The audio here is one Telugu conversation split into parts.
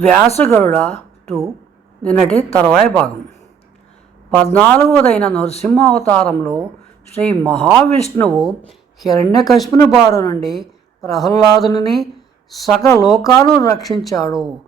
వ్యాసగరుడ టు నిన్నటి తర్వాయి భాగం. పద్నాలుగవదైన నరసింహ అవతారంలో శ్రీ మహావిష్ణువు హిరణ్యకశిపుని బారు నుండి ప్రహ్లాదుని సకల లోకాలు రక్షించాడు.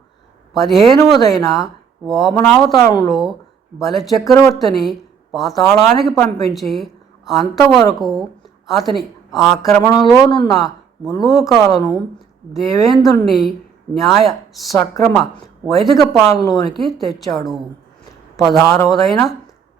పదిహేనవదైన వామనావతారంలో బలచక్రవర్తిని పాతాళానికి పంపించి అంతవరకు అతని ఆక్రమణలోనున్న ముల్లోకాలను దేవేంద్రుణ్ణి న్యాయ సక్రమ వైదిక పాలనలోనికి తెచ్చాడు. పదహారవదైన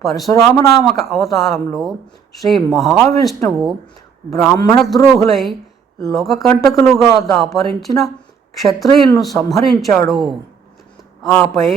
పరశురామనామక అవతారంలో శ్రీ మహావిష్ణువు బ్రాహ్మణ ద్రోహులై లోకకంటకులుగా దాపరించిన క్షత్రియులను సంహరించాడు. ఆపై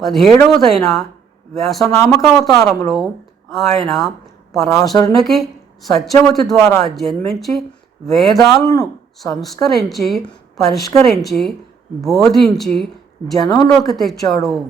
పదిహేడవదైన వ్యాసనామక అవతారంలో ఆయన పరాశరునికి సత్యవతి ద్వారా జన్మించి వేదాలను సంస్కరించి పరిష్కరించి బోధించి జనంలోకి తెచ్చాడు.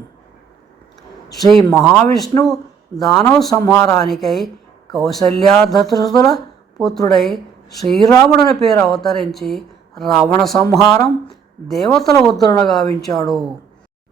శ్రీ మహావిష్ణువు దానవ సంహారానికై కౌసల్యాధతుల పుత్రుడై శ్రీరాముడని పేరు అవతరించి రావణ సంహారం దేవతల ఉద్ధరణ గావించాడు.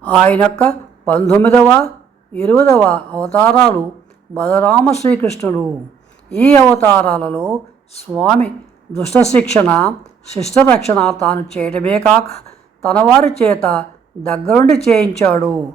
ఆయన యొక్క పంతొమ్మిదవ ఇరవదవ అవతారాలు బలరామ శ్రీకృష్ణుడు. ఈ అవతారాలలో స్వామి దుష్ట శిక్షణ శిష్ట రక్షణ తాను చేయడమే కాక తనవారి చేత దగ్గరుండి చేయించాడు.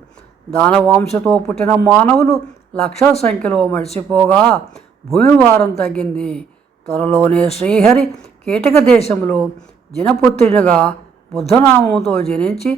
దానవాంశతో పుట్టిన మానవులు లక్ష సంఖ్యలో మడిసిపోగా భూమి వారం తగ్గింది. త్వరలోనే శ్రీహరి కీటక దేశంలో జనపుత్రునిగా బుద్ధనామంతో జనించి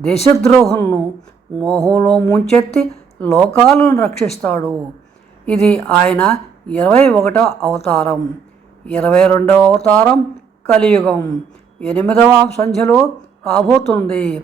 దేశద్రోహులను మోహంలో ముంచెత్తి లోకాలను రక్షిస్తాడు. ఇది ఆయన ఇరవై ఒకటో అవతారం. ఇరవై రెండవ అవతారం కలియుగం. ఎనిమిదవ సంఖ్యలో రాబోతుంది.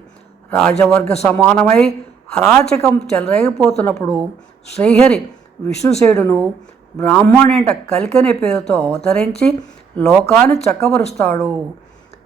రాజవర్గ సమానమై అరాచకం చెలరేగిపోతున్నప్పుడు శ్రీహరి విష్ణుసేడును బ్రాహ్మణింట కలికనే పేరుతో అవతరించి లోకాన్ని చక్కబరుస్తాడు.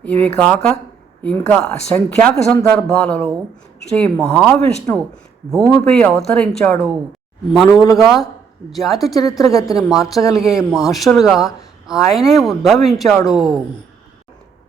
ఇవి కాక ఇంకా అసంఖ్యాక సందర్భాలలో శ్రీ మహావిష్ణువు భూమిపై అవతరించాడు. మనువులుగా జాతి చరిత్ర గతిని మార్చగలిగే మహర్షులుగా ఆయనే ఉద్భవించాడు.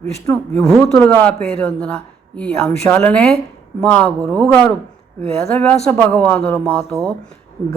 విష్ణు విభూతులుగా పేరొందిన ఈ అంశాలనే మా గురువుగారు వేదవ్యాస భగవానులు మాతో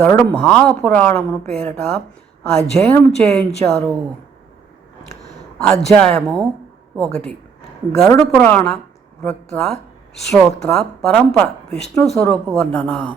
గరుడ మహాపురాణమును పేరిట అధ్యయనం చేయించారు. అధ్యాయము ఒకటి. గరుడ పురాణ వృత్త శ్రోత్ర పరంపర విష్ణు స్వరూప వర్ణన.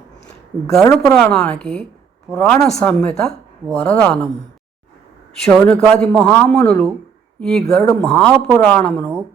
గరుడ పురాణానికి పురాణ సంహిత వరదానం. శౌనికాది మహామునులు ఈ గరుడు మహాపురాణమును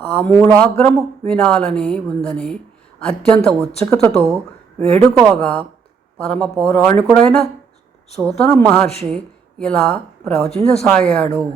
ఆమూలాగ్రము వినాలని ఉందని అత్యంత ఉత్సుకతతో వేడుకోగా పరమ పౌరాణికుడైన సూతన మహర్షి ఇలా ప్రవచించసాగాడు.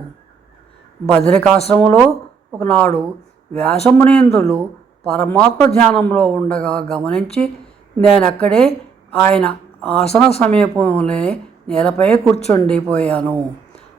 బద్రికాశ్రమంలో ఒకనాడు వ్యాసమునీంద్రులు పరమాత్మ ధ్యానంలో ఉండగా గమనించి నేనక్కడే ఆయన ఆసన సమీపంలోనే నేలపై కూర్చుండిపోయాను.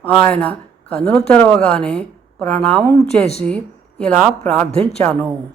ఆయన కన్నులు తెరవగానే ప్రణామం చేసి ఇలా ప్రార్థించాను.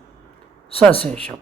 సశేషం.